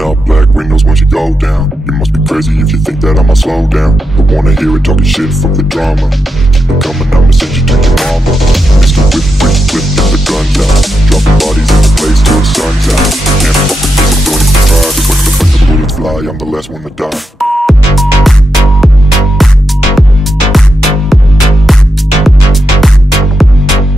Up black windows once you go down. You must be crazy if you think that I'ma slow down. But wanna hear it talking shit, fuck the drama. Keep it coming, I'ma send you to your mama. Mr. Whip, whip, whip, get the guns out. Dropping bodies in the place till sun's out. Can't fuck with this, I'm. Cause when the, when the bullets fly, I'm the last one to die.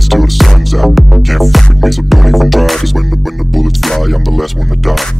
Place till the sun's out. Can't fuck with me, so don't even try. Cause when the, when the bullets fly, I'm the last one to die.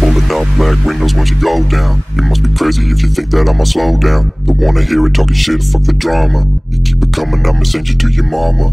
Rolling up black windows once you go down. You must be crazy if you think that I'ma slow down. Don't wanna hear it talking shit, fuck the drama. You keep it coming, I'ma send you to your mama.